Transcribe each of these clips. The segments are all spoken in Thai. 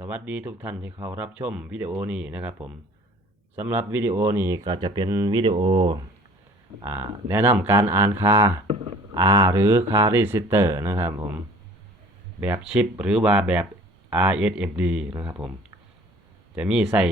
สวัสดีทุกท่านที่เข้ารับชมวิดีโอนี้นะครับผมสำหรับวิดีโอนี้ก็จะเป็นวิดีโออแนะนำการอ่านค่า R หรือคา Register นะครับผมแบบชิปหรือว่าแบบ RSFD นะครับผม จะมีใส่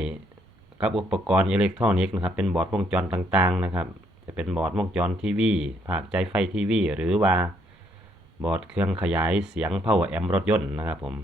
กับอุปกรณ์อิเล็กทรอนิกส์นะครับ เป็นบอร์ดวงจรต่างๆนะครับ จะเป็นบอร์ดวงจรทีวีภาคใจไฟทีวีหรือว่าบอร์ดเครื่องขยายเสียง Power Amp รถยนต์นะครับผม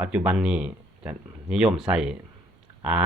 ปัจจุบันนี้จะนิยมใส่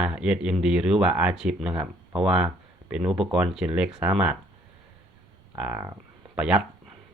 RSMD หรือว่า R chip นะครับ เพราะว่าเป็นอุปกรณ์ชิ้นเล็กสามารถาประหยัด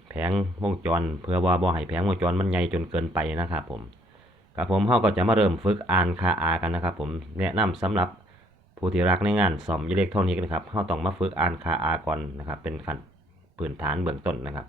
แผงวงจร เพื่อว่าบ่ให้แผงวงจรมันใหญ่จนเกินไปนะครับผมครับผมเฮาก็จะมาเริ่มฝึกอ่านค่า R กันนะครับ ผมแนะนำสำหรับผู้ที่รักในงานซ่อมอิเล็กทรอนิกส์นะครับเฮาต้องมาฝึกอ่านค่า R ก่อนนะครับ เป็นขั้นพื้นฐานเบื้องต้นนะครับ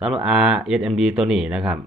สำหรับ RSMD ตัวนี้นะครับ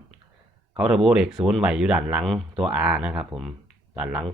เขาระบุเลขศูนย์ไว้อยู่ด้านหลังตัว R นะครับ ผมด้านหลัง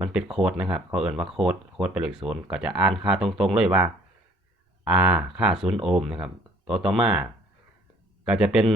มันเป็นโค้ดนะครับ เขาเอ่นว่าโค้ดโค้ดเป็นเลขศูนย์ก็จะอ่านค่าตรงๆเลยว่า R ค่าศูนย์โอห์มนะครับ ตัวต่อมาก็จะเป็น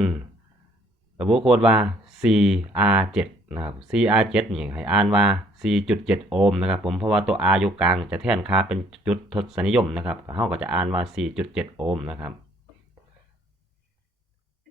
ระบุโค้ดว่า CR7 นะครับ CR7 นี่ให้อ่านว่า 4.7 โอห์มนะครับ ผมเพราะว่าตัว R อยู่กลางจะแทนค่าเป็นจุดทศนิยมนะครับเขาก็จะอ่านว่า 4.7 โอห์มนะครับ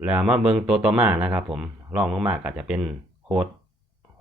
แล้วมาเบิ่งตัวต่อมานะครับ ผมรองลงมาก็จะเป็นโค้ด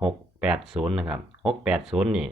680 นะครับ 680 นี่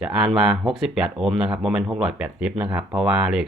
จะอ่านว่า68 โอห์มนะครับโมเมนต์680 นะครับ เพราะว่าเลข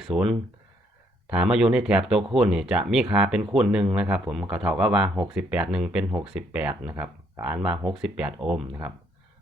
0ถามมาอยู่ในแถบตัวคูณนี่จะมีค่าเป็นคูณหนึ่งนะครับ ผมก็เท่ากับว่า 68 1 เป็น 68 นะครับอ่านว่า68 โอห์มนะครับ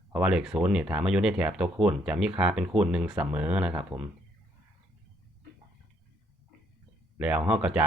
เพราะว่าเลข0นี่ถามาอยู่ในแถบตัวคูณจะมีค่าเป็นคูณหนึ่งเสมอนะครับ ผม แล้วเราก็จะ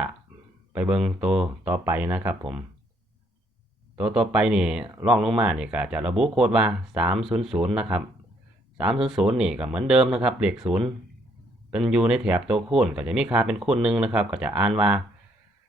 ไปเบิ่งตัวต่อไปนะครับผม ตัวต่อไปนี่ล่องลงมาเนี่ยก็จะระบุโค้ดว่า 300 นะครับ 300 นี่ก็เหมือนเดิมนะครับเลข0เป็นอยู่ในแถบตัวคูณก็จะมีค่าเป็นคูณหนึ่งนะครับ ก็จะอ่านว่า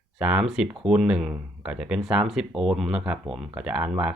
30คูณ1ก็จะเป็น 30 โอห์มนะครับ ผมก็จะอ่านว่า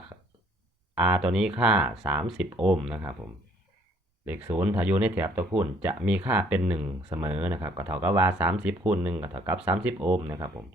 R ตัวนี้ค่า 30 โอห์มนะครับผม เลข0ถ้าอยู่ในแถบตัวคูณจะมีค่าเป็น 1 เสมอนะครับก็เท่ากับว่า 30คูณ1ก็เท่ากับ 30 โอห์มนะครับผม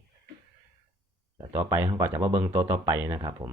แต่ต่อไปเขาก็จะมาเบิ่งตัวต่อไปนะครับผม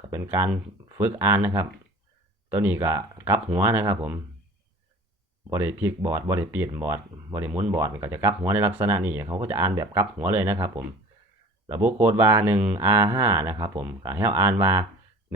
ก็เป็นการฝึกอ่านนะครับ ตัวนี้ก็กลับหัวนะครับ ผมบริพิกบอร์ดบริเปลี่ยนบอร์ดบริมุนบอร์ดก็จะกลับหัวในลักษณะนี้เขาก็จะอ่านแบบกลับหัวเลยนะครับ ผมระบุโคดว่า 1R5 นะครับ ผมก็ให้อ่านว่า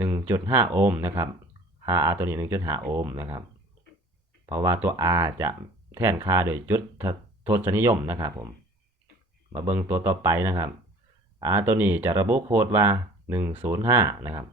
1.5 โอห์มนะครับค่า R ตัวนี้ 1.5 โอห์มนะครับ เพราะว่าตัว R จะแทนค่าโดยจุดทศนิยมนะครับผม มาเบิ่งตัวต่อไปนะครับอาตัวนี้จะระบุโค้ดว่า 105 นะครับ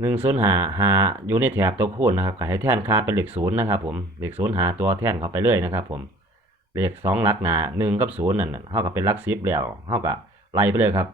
105หาอยู่ในแถบตัวคูณนะครับก็ให้แทนค่าเป็นเลข0นะครับผมเลข0หาตัวแทนเข้าไปเลยนะครับผมเลข2หลักหน้า1กับ0นั่นเท่ากับเป็นหลัก10แล้วเท่ากับไล่ไปเลยครับ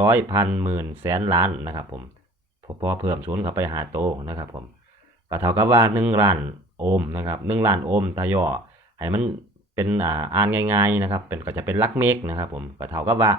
ร้อยพันหมื่นแสนล้านนะครับผมพอพอเพิ่มศูนย์เข้าไปหาโตนะครับผมก็เท่ากับว่า1ล้าน โอห์มนะครับ1ล้านโอห์มตาย่อให้มันเป็นอ่าอ่านง่ายๆนะครับ เป็นก็จะเป็นลักเมกนะครับ ผมก็เท่ากับว่า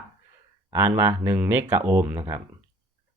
อ่านว่า1เมกะโอห์มนะครับ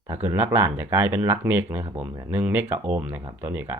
ถ้าเกินลักล้านจะกลายเป็นลักเมกนะครับ ผม1เมกะโอห์มนะครับ ตัวนี้ก็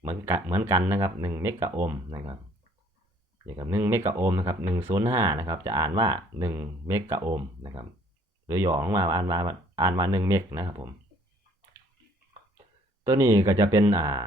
เหมือนกันเหมือนกันนะครับ1เมกะโอห์มนะครับนี่กับ1เมกะโอห์มนะครับ105นะครับ จะอ่านว่า1เมกะโอห์มนะครับ หรือหย่อลงมาอ่านว่าอ่านว่า1เมกนะครับ ผม ตัวนี้ก็จะเป็นอ่า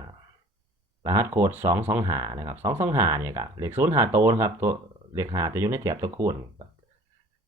รหัสโค้ด225นะครับ225เนี่ยก็เหลข0หาโตนะครับตัวเหลข5จะอยู่ในแถบตัวคูณ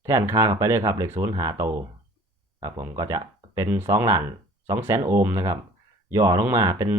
แท่นค่าเข้าไปเลยครับเหลขศูนย์หาโตครับผมก็จะเป็นสองล้านสองแสนโอห์มนะครับย่อลงมาเป็น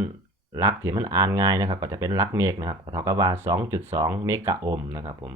ลักที่มันอ่านง่ายนะครับ ก็จะเป็นลักเมกนะครับเท่ากับว่าสองจุดสองเมกะโอห์มนะครับผม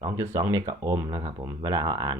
สองจุดสองเมกะโอห์มนะครับผมเวลาเราอ่าน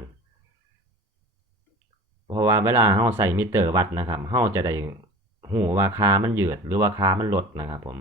เพราะว่าเวลาเราใส่มิเตอร์วัดนะครับเราจะได้ หูว่าคามันยืดหรือว่าคามันลดนะครับ ผม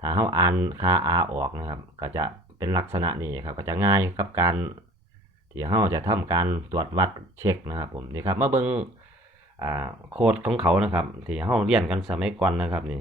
ถ้าเราอ่านค่าออกนะครับ ก็จะเป็นลักษณะนี้ครับ ก็จะง่ายกับการที่เราจะทำการตรวจวัดเช็คนะครับ ผมนี่ครับมาเบิ่งอ่าโคดของเขานะครับที่เราเรียนกันสมัยก่อนนะครับนี่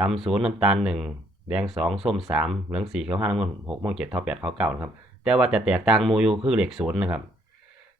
ดำศูนย์น้ำตาลหนึ่งแดงสองส้มสามเหลืองสี่เขียวห้าน้ำเงินหกโมงเจ็ดเท่าแปดเท่าเก้านะครับ แต่ว่าจะแตกต่างมูอยู่คือเหลขศูนย์นะครับ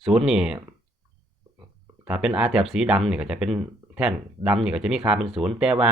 ศูนย์นี่ถ้าเป็นอาแถบสีดำนี่ก็จะเป็น แท่นดำนี่ก็จะมีค่าเป็นศูนย์แต่ว่า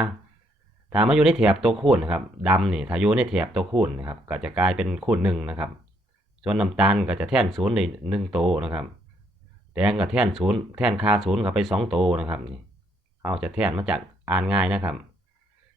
ถ้ามาอยู่ในแถบตัวคูณนะครับดำนี่ถ้าอยู่ในแถบตัวคูณนะครับก็จะกลายเป็นคูณหนึ่งนะครับ ส่วนน้ำตาลก็จะแท่นศูนย์ในหนึ่งโตนะครับแดงก็แท่นศูนย์แท่นค่าศูนย์เข้าไปสองโตนะครับนี่เฮาจะแท่นมาจากอ่านง่ายนะครับ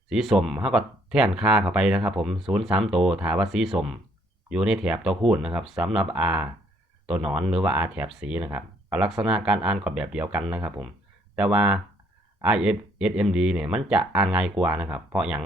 สีส้มเฮาก็แท่นค่าเข้าไปนะครับ ผม0 3ตัวถามว่าสีส้มอยู่ในแถบตัวคูณนะครับสำหรับ R ตัวหนอนหรือว่า R แถบสีนะครับลักษณะการอ่านก็แบบเดียวกันนะครับ ผม แต่ว่า IF SMD เนี่ยมันจะอ่านง่ายกว่านะครับ เพราะอย่าง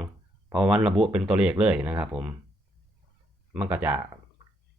เพราะมันระบุเป็นตัวเลขเลยนะครับ ผม มันก็จะ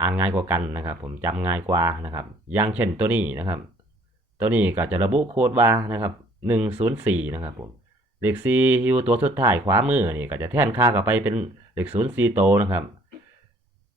อ่านง่ายกว่ากันนะครับ ผมจำง่ายกว่านะครับ อย่างเช่นตัวนี้นะครับ ตัวนี้ก็จะระบุโค้ดว่านะครับ104นะครับผมเลข4อยู่ตัวสุดท้ายขวามือนี่ก็จะแทนค่าเข้าไปเป็นเลข0 4โตนะครับ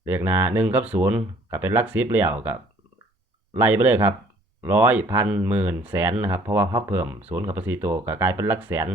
เลขหน้า1กับ0ก็เป็นลัก10แล้วกับไล่ไปเลยครับ ร้อยพันหมื่นแสนนะครับ เพราะว่าพับเพิ่ม0กับ4โตวก็กลายเป็นลักแสน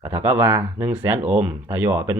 ก็เท่ากับว่า1แสนโอห์มถ้าย่อเป็น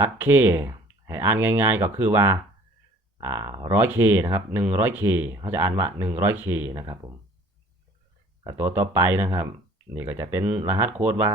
ลักเคให้อ่านง่าย ๆ ก็คือว่าอ่า 100k นะครับ 100k เคเขาจะอ่านว่า 100k นะครับผมตัวต่อไปนะครับ นี่ก็จะเป็นรหัสโค้ดว่า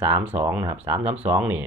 332นะครับ332นี่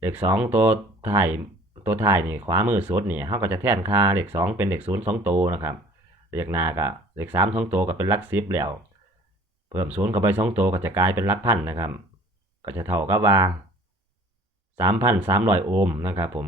เลข2ตัวท้ายตัวท้ายนี่ขวามือสุดนี่เขาก็จะแทนค่าเลข2เป็นเลข0 2ตัวนะครับ เลขหนาก็เลข3 2ตัวก็เป็นลัก10แล้ว เพิ่ม0เข้าไป2ตัวก็จะกลายเป็นลักพันนะครับ ก็จะเท่ากับว่า3,300โอห์มนะครับผม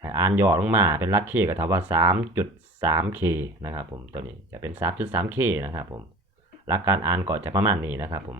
ให้อ่านย่อลงมาเป็นลักเคก็เท่าว่า 3.3k นะครับผมตัวนี้จะเป็น 3.3k นะครับผมหลักการอ่านก็จะประมาณนี้นะครับผม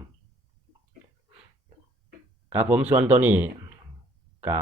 ครับผมส่วนตัวนี้ก็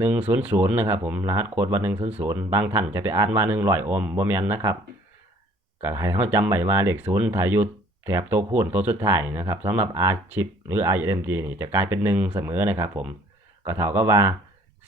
100นย์ศูนย์นะครับผมรหัสโค้ดว่า100บางท่านจะไปอ่านว่า100โอห์มบ่แมนนะครับ ก็ให้เฮาจำไว้ว่าเลข0ถ้าอยู่แถบตัวคูณตัวสุดท้ายนะครับสำหรับ R chip หรือ IMD นี่จะกลายเป็น1เสมอนะครับผมก็เท่ากับว่า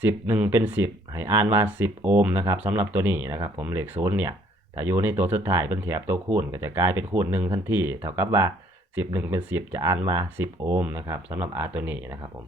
10 1เป็น10ให้อ่านว่า10โอห์มนะครับสำหรับตัวนี้นะครับผมเลข0เนี่ยถ้าอยู่ในตัวสุดท้ายเป็นแถบตัวคูณก็จะกลายเป็นคูณ1ทันทีเท่ากับว่า10 1เป็น10จะอ่านว่า10โอห์มนะครับสำหรับ R ตัวนี้นะครับผม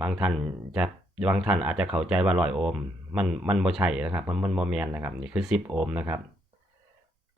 บางท่านจะ บางท่านอาจจะเข้าใจว่า100โอห์มมันมันบ่ใช่นะครับ มันมันบ่แมนนะครับ นี่คือ10โอห์มนะครับ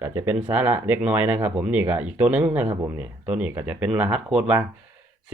ก็จะเป็นสาระเล็กน้อยนะครับ ผมนี่ก็อีกตัวหนึงนะครับ ผมนี่ตัวนี้ก็จะเป็นรหัสโค้ดว่า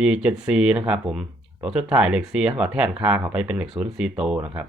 474 นะครับ ผมตัวสุดท้ายเลข4เขาก็แทนค่าเข้าไปเป็นเลข0 4โตนะครับ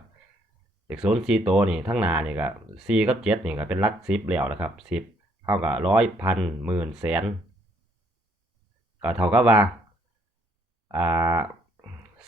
เลข0 4โตนี่ทั้งหน้านี่ก็4กับ7นี่ก็เป็นลัก10แล้วนะครับ10เท่ากับร้อยพันหมื่นแสนก็เท่ากับว่าอ่า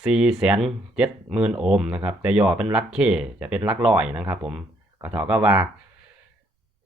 4แสน7หมื่นโอห์มนะครับ แต่ย่อเป็นลักเคจะเป็นลักร้อยนะครับผมก็เท่ากับว่า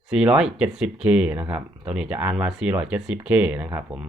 470k นะครับ ตัวนี้จะอ่านว่า 470k นะครับผม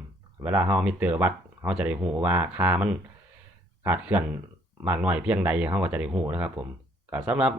เวลาเฮามิเตอร์วัดเฮาจะได้ฮู้ว่าค่ามันขาดเคลื่อนมากน้อยเพียงใดเฮาก็จะได้ฮู้นะครับผมก็สำหรับ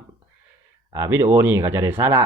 วิดีโอนี้ก็จะได้สาระ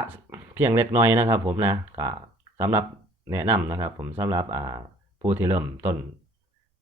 เพียงเล็กน้อยนะครับ ผมนะก็สำหรับแนะนำนะครับ ผมสำหรับผู้ที่เริ่มต้น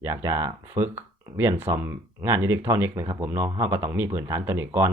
อยากจะฝึก เรียนซ่อมงานอิเล็กทรอนิกส์นะครับผมเนาะเฮาก็ต้องมีพื้นฐานตัวนี้ก่อน